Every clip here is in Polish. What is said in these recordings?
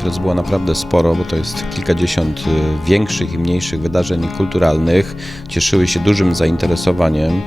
imprez było naprawdę sporo, bo to jest kilkadziesiąt y, większych i mniejszych wydarzeń kulturalnych. Cieszyły się dużym zainteresowaniem.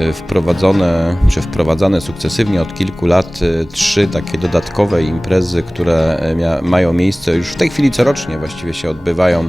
Y, Wprowadzone, czy wprowadzane sukcesywnie od kilku lat y, trzy takie dodatkowe imprezy, które mia- mają miejsce już w tej chwili corocznie właściwie się odbywają.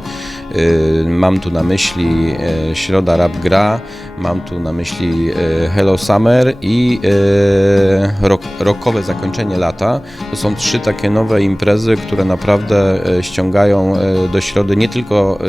Mam tu na myśli y, Środa Rap Gra, mam tu na myśli y, Hello Summer i rok, rokowe zakończenie lata. To są trzy takie nowe imprezy, które naprawdę y, ściągają y, do Środy nie tylko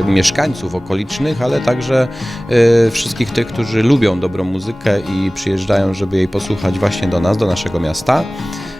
y, mieszkańców okolicznych, ale także wszystkich tych, którzy lubią dobrą muzykę i przyjeżdżają, żeby jej posłuchać właśnie do nas, do naszego miasta.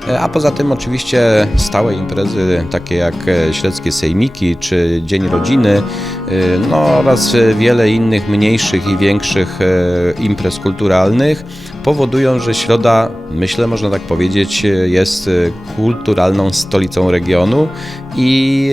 E, A poza tym oczywiście stałe imprezy takie jak e, Śledzkie Sejmiki czy Dzień Rodziny e, no, oraz wiele innych mniejszych i większych imprez kulturalnych powodują, że Środa, myślę można tak powiedzieć, jest kulturalną stolicą regionu i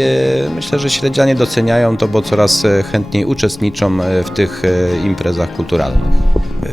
myślę, że śledzianie doceniają to, bo coraz chętniej uczestniczą w tych imprezach kulturalnych.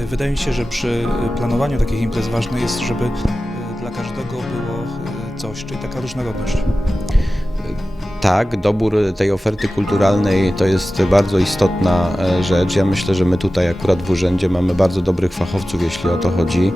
Wydaje mi się, że przy planowaniu takich imprez ważne jest, żeby dla każdego było e, coś, czyli taka różnorodność. Tak, dobór tej oferty kulturalnej to jest bardzo istotna e, rzecz. Ja myślę, że my tutaj akurat w urzędzie mamy bardzo dobrych fachowców, jeśli o to chodzi,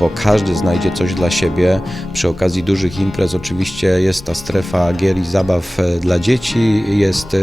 bo każdy znajdzie coś dla siebie. Przy okazji dużych imprez oczywiście jest ta strefa gier i zabaw e, dla dzieci, jest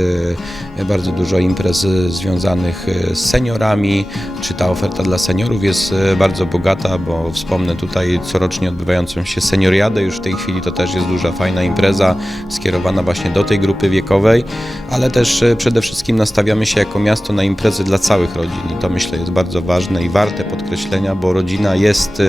e, bardzo dużo imprez związanych z seniorami, czy ta oferta dla seniorów jest bardzo bogata, bo wspomnę tutaj corocznie odbywającą się senioriadę, już w tej chwili to też jest duża, fajna impreza skierowana właśnie do tej grupy wiekowej, ale też e, przede wszystkim nastawiamy się jako miasto na imprezy dla całych rodzin i to myślę jest bardzo ważne i warte podkreślenia, bo rodzina jest e,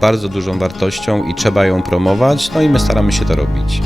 bardzo dużą wartością i trzeba ją promować, no i my staramy się to robić.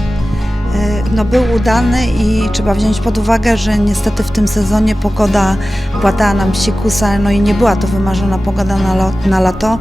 E, No, był udany i trzeba wziąć pod uwagę, że niestety w tym sezonie pogoda płatała nam psikusa, no i nie była to wymarzona pogoda na, lo, na lato,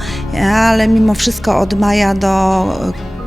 ale mimo wszystko od maja do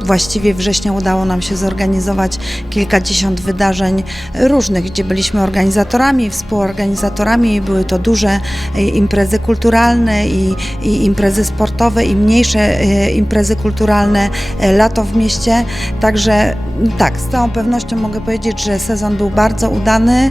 właściwie września udało nam się zorganizować kilkadziesiąt wydarzeń różnych, gdzie byliśmy organizatorami, współorganizatorami. Były to duże e, imprezy kulturalne i, i imprezy sportowe i mniejsze e, imprezy kulturalne, e, lato w mieście. Także m, tak, z całą pewnością mogę powiedzieć, że sezon był bardzo udany,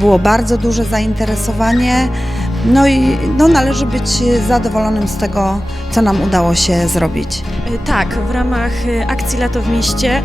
było bardzo duże zainteresowanie. No i no, należy być zadowolonym z tego, co nam udało się zrobić. E, Tak, w ramach e, akcji Lato w mieście e,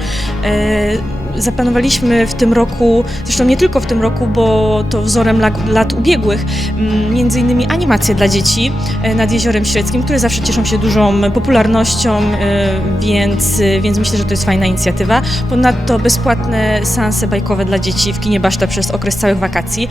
zaplanowaliśmy w tym roku, zresztą nie tylko w tym roku, bo to wzorem lat, lat ubiegłych, m, między innymi animacje dla dzieci e, nad Jeziorem Średzkim, które zawsze cieszą się dużą popularnością, e, więc, e, więc myślę, że to jest fajna inicjatywa. Ponadto bezpłatne seanse bajkowe dla dzieci w kinie Baszta przez okres całych wakacji.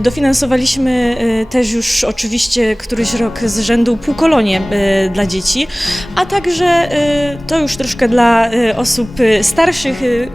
Dofinansowaliśmy też już oczywiście któryś rok z rzędu półkolonie dla dzieci, a także to już troszkę dla osób starszych e,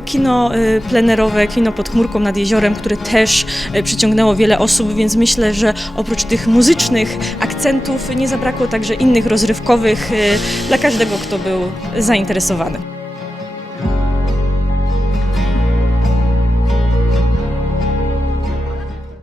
plenerowe, kino pod chmurką nad jeziorem, które też e, przyciągnęło wiele osób, więc myślę, że oprócz tych muzycznych akcentów nie zabrakło także innych rozrywkowych e, dla każdego, kto był zainteresowany.